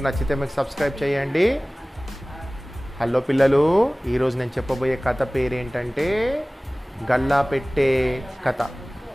నచ్చితే మీకు సబ్స్క్రైబ్ చేయండి. హలో పిల్లలు ఈరోజు నేను చెప్పబోయే కథ పేరు ఏంటంటే గల్లా పెట్టే కథ.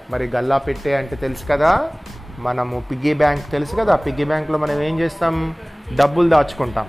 మరి గల్లా పెట్టే అంటే తెలుసు కదా? మనము పిగ్గీ బ్యాంక్ తెలుసు కదా? పిగ్గీ బ్యాంక్లో మనం ఏం చేస్తాం? డబ్బులు దాచుకుంటాం.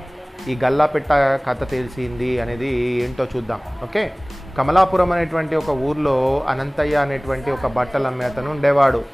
ఈ గల్లా పెట్ట కథ తెలిసింది అనేది ఏంటో చూద్దాం. ఓకే? కమలాపురం అనేటువంటి ఒక ఊర్లో అనంతయ్య అనేటువంటి ఒక బట్టలు అమ్మే అతను ఉండేవాడు.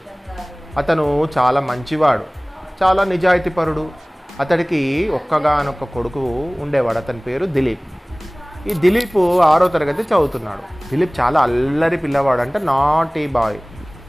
అతను చాలా మంచివాడు. చాలా నిజాయితీపరుడు. అతడికి ఒక్కగానొక్క కొడుకు ఉండేవాడు. అతని పేరు దిలీప్. ఈ దిలీప్ ఆరో తరగతి చదువుతున్నాడు. దిలీప్ చాలా అల్లరి పిల్లవాడు అంటే నాటీ బాయ్.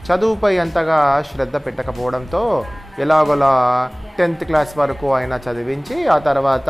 చదువుపై అంతగా శ్రద్ధ పెట్టకపోవడంతో ఎలాగోలా టెన్త్ క్లాస్ వరకు ఆయన చదివించి ఆ తర్వాత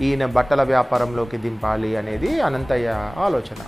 ఈయన బట్టల వ్యాపారంలోకి దింపాలి అనేది అనంతయ్య ఆలోచన.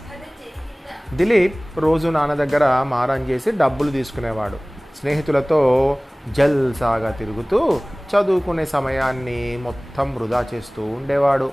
దిలీప్ రోజు నాన్న దగ్గర మారం చేసి డబ్బులు తీసుకునేవాడు. స్నేహితులతో జల్సాగా తిరుగుతూ చదువుకునే సమయాన్ని మొత్తం వృధా చేస్తూ ఉండేవాడు.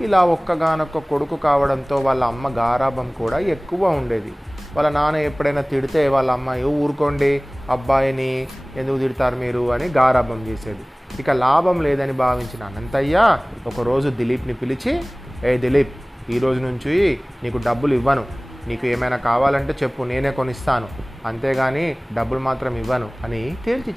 ఇలా ఒక్కగానొక్క కొడుకు కావడంతో వాళ్ళ అమ్మ గారాభం కూడా ఎక్కువ ఉండేది. వాళ్ళ నాన్న ఎప్పుడైనా తిడితే వాళ్ళ అమ్మ ఊరుకోండి అబ్బాయిని ఎందుకు తిడతారు మీరు? అని గారాభం చేసేది. ఇక లాభం లేదని భావించిన అనంతయ్య ఒకరోజు దిలీప్ని పిలిచి ఏ దిలీప్ ఈ రోజు నుంచి నీకు డబ్బులు ఇవ్వను. నీకు ఏమైనా కావాలంటే చెప్పు నేనే కొనిస్తాను. అంతేగాని డబ్బులు మాత్రం ఇవ్వను అని తేల్చి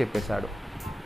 చెప్పేశాడు.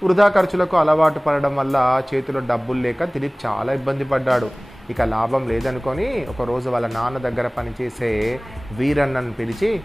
వృధా ఖర్చులకు అలవాటు పడడం వల్ల చేతిలో డబ్బులు లేక దిలీప్ చాలా ఇబ్బంది పడ్డాడు. ఇక లాభం లేదనుకొని ఒకరోజు వాళ్ళ నాన్న దగ్గర పనిచేసే వీరన్నను పిలిచి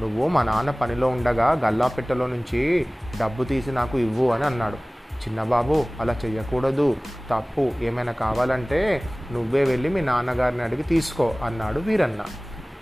నువ్వు మా నాన్న పనిలో ఉండగా గల్లాపెట్టెలో నుంచి డబ్బు తీసి నాకు ఇవ్వు అని అన్నాడు. చిన్నబాబు అలా చెయ్యకూడదు. తప్పు ఏమైనా కావాలంటే నువ్వే వెళ్ళి మీ నాన్నగారిని అడిగి తీసుకో అన్నాడు వీరన్న.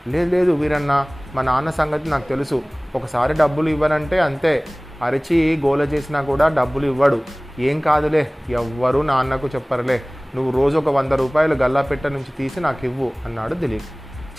లేదు లేదు వీరన్న మా నాన్న సంగతి నాకు తెలుసు. ఒకసారి డబ్బులు ఇవ్వనంటే అంతే. అరిచి గోల చేసినా కూడా డబ్బులు ఇవ్వడు. ఏం కాదులే ఎవ్వరూ నాన్నకు చెప్పరులే. నువ్వు రోజు ఒక వంద రూపాయలు గల్లాపెట్ట నుంచి తీసి నాకు ఇవ్వు అన్నాడు దిలీప్.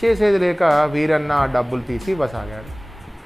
చేసేది లేక వీరన్న డబ్బులు తీసి ఇవ్వసాగాడు.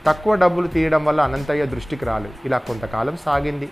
తక్కువ డబ్బులు తీయడం వల్ల అనంతయ్య దృష్టికి రాలేదు. ఇలా కొంతకాలం సాగింది.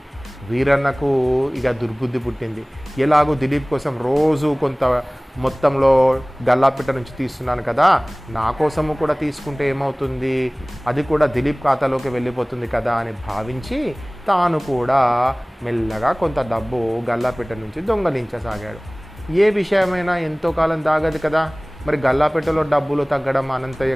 వీరన్నకు ఇక దుర్బుద్ధి పుట్టింది. ఎలాగో దిలీప్ కోసం రోజు కొంత మొత్తంలో గల్లాపిట్ట నుంచి తీస్తున్నాను కదా నా కోసము కూడా తీసుకుంటే ఏమవుతుంది? అది కూడా దిలీప్ ఖాతాలోకి వెళ్ళిపోతుంది కదా అని భావించి తాను కూడా మెల్లగా కొంత డబ్బు గల్లాపిట్ట నుంచి దొంగలించసాగాడు. ఏ విషయమైనా ఎంతో కాలం దాగదు కదా మరి గల్లాపెట్టలో డబ్బులు తగ్గడం అనంతయ్య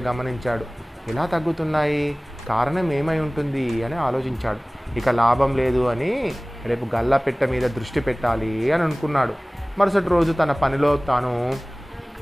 గమనించాడు. ఎలా తగ్గుతున్నాయి? కారణం ఏమై ఉంటుంది? అని ఆలోచించాడు. ఇక లాభం లేదు అని రేపు గల్లాపెట్ట మీద దృష్టి పెట్టాలి అని అనుకున్నాడు. మరుసటి రోజు తన పనిలో తాను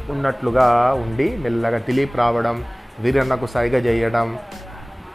ఉన్నట్లుగా ఉండి మెల్లగా దిలీప్ రావడం వీరన్నకు సైగ చేయడం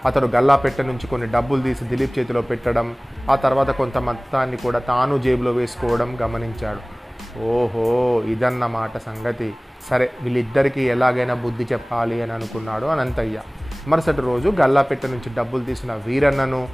అతడు గల్లాపెట్ట నుంచి కొన్ని డబ్బులు తీసి దిలీప్ చేతిలో పెట్టడం ఆ తర్వాత కొంత మొత్తాన్ని కూడా తాను జేబులో వేసుకోవడం గమనించాడు. ఓహో ఇదన్నమాట సంగతి. సరే వీళ్ళిద్దరికీ ఎలాగైనా బుద్ధి చెప్పాలి అని అనుకున్నాడు అనంతయ్య. మరుసటి రోజు గల్లాపెట్ట నుంచి డబ్బులు తీసిన వీరన్నను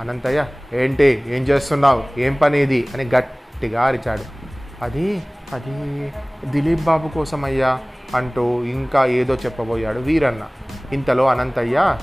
అనంతయ్య ఏంటి? ఏం చేస్తున్నావు? ఏం పని ఇది? అని గట్టిగా అరిచాడు. అది అది దిలీప్ బాబు కోసం అయ్యా అంటూ ఇంకా ఏదో చెప్పబోయాడు వీరన్న. ఇంతలో అనంతయ్య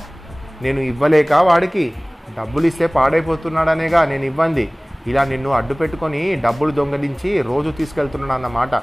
నేను ఇవ్వలేక వాడికి డబ్బులు ఇస్తే పాడైపోతున్నాడనేగా నేను ఇవ్వండి ఇలా నిన్ను అడ్డు పెట్టుకొని డబ్బులు దొంగలించి రోజు తీసుకెళ్తున్నాడు అన్నమాట.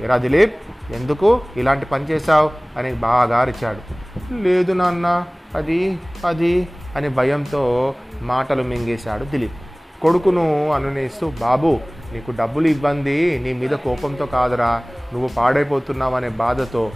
ఎరా దిలీప్ ఎందుకు ఇలాంటి పని చేశావు? అని బాగా అరిచాడు. లేదు నాన్న అది అది అని భయంతో మాటలు మింగేశాడు దిలీప్. కొడుకును అనునేస్తూ బాబు నీకు డబ్బులు ఇవ్వంది నీ మీద కోపంతో కాదురా. నువ్వు పాడైపోతున్నావు అనే బాధతో.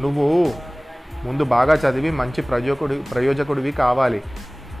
నువ్వు ముందు బాగా చదివి మంచి ప్రయోజకుడి ప్రయోజకుడివి కావాలి.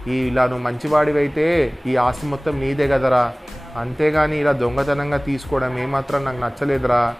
ఈ ఇలా నువ్వు మంచివాడివైతే ఈ ఆస్తి మొత్తం నీదే కదరా. అంతేగాని ఇలా దొంగతనంగా తీసుకోవడం ఏమాత్రం నాకు నచ్చలేదురా.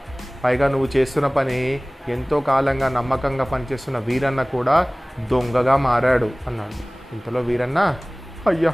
పైగా నువ్వు చేస్తున్న పని ఎంతో కాలంగా నమ్మకంగా పనిచేస్తున్న వీరన్న కూడా దొంగగా మారాడు అన్నాడు. ఇంతలో వీరన్న అయ్యా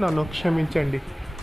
నన్ను క్షమించండి.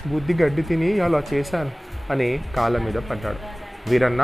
బుద్ధి గడ్డి తిని అలా చేశాను అని కాళ్ళ మీద పడ్డాడు. వీరన్న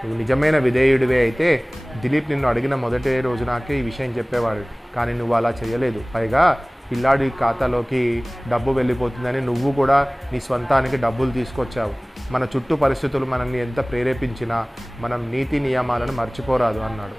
నువ్వు నిజమైన విధేయుడివే అయితే దిలీప్ నిన్ను అడిగిన మొదటి రోజు నాకే ఈ విషయం చెప్పేవాడు. కానీ నువ్వు అలా చేయలేదు. పైగా పిల్లాడి ఖాతాలోకి డబ్బు వెళ్ళిపోతుందని నువ్వు కూడా నీ స్వంతానికి డబ్బులు తీసుకొచ్చావు. మన చుట్టూ పరిస్థితులు మనల్ని ఎంత ప్రేరేపించినా మనం నీతి నియమాలను మర్చిపోరాదు అన్నాడు.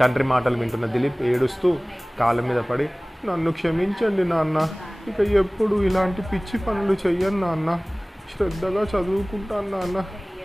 తండ్రి మాటలు వింటున్న దిలీప్ ఏడుస్తూ కాళ్ళ మీద పడి నన్ను క్షమించండి నాన్న. ఇక ఎప్పుడు ఇలాంటి పిచ్చి పనులు చెయ్యను నాన్న. శ్రద్ధగా చదువుకుంటాను నాన్న.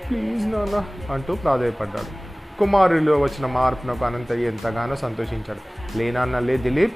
ప్లీజ్ నాన్న అంటూ ప్రాధాయపడ్డాడు. కుమారుడిలో వచ్చిన మార్పునకు అనంతయ్య ఎంతగానో సంతోషించాడు. లేనాన్న లే దిలీప్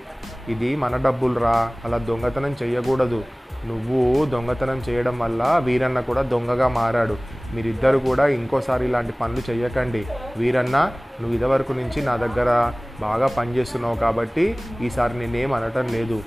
ఇది మన డబ్బులు రా అలా దొంగతనం చేయకూడదు నువ్వు దొంగతనం చేయడం వల్ల వీరన్న కూడా దొంగగా మారాడు. మీరిద్దరు కూడా ఇంకోసారి ఇలాంటి పనులు చేయకండి వీరన్న నువ్వు ఇదివరకు నుంచి నా దగ్గర బాగా పనిచేస్తున్నావు కాబట్టి ఈసారి నేనేం అనటం లేదు.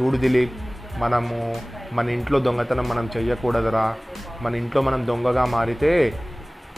చూడు దిలీప్ మనము మన ఇంట్లో దొంగతనం మనం చెయ్యకూడదురా. మన ఇంట్లో మనం దొంగగా మారితే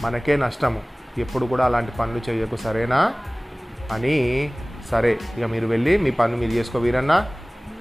మనకే నష్టము. ఎప్పుడు కూడా అలాంటి పనులు చేయకు సరేనా? అని సరే ఇక మీరు వెళ్ళి మీ పనులు మీరు చేసుకో వీరన్న.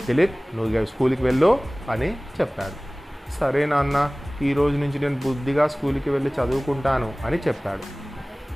దిలీప్ నువ్వు ఇక స్కూల్కి వెళ్ళు అని చెప్పాడు. సరే నాన్న. ఈ రోజు నుంచి నేను బుద్ధిగా స్కూల్కి వెళ్ళి చదువుకుంటాను అని చెప్పాడు.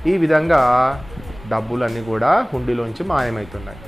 ఈ విధంగా డబ్బులన్నీ కూడా హుండీలోంచి మాయమవుతున్నాయి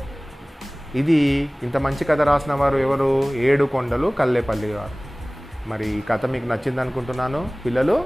ఇది ఇంత మంచి కథ రాసిన వారు ఎవరు? ఏడు కొండలు కల్లేపల్లి గారు. మరి ఈ కథ మీకు నచ్చింది అనుకుంటున్నాను పిల్లలు